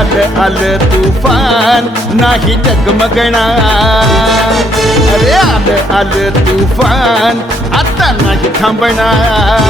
आलं आलं तुफान नाही जगमगणार. अरे आलं आलं तुफान आता नाही थांबणार.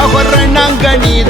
अहो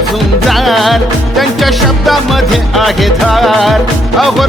झुंजार त्यांच्या शब्दामध्ये आहे धार. अहो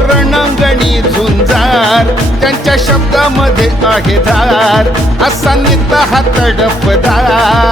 झुंजार त्यांच्या शब्दामध्ये आहे धार. असा निता हा तडफदार.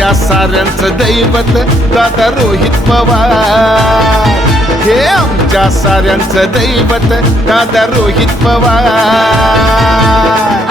आमच्या साऱ्यांचं दैवत दादा रोहित पवार. हे आमच्या साऱ्यांचं दैवत दादा रोहित पवार.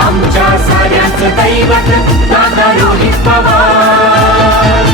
आमच्या साऱ्यांचं दैवत दादा रोहित पवार.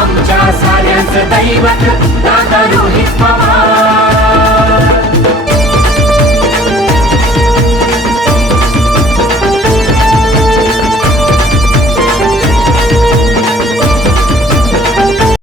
आमच्या साऱ्यांचं दैवत दादा रोहित पवार.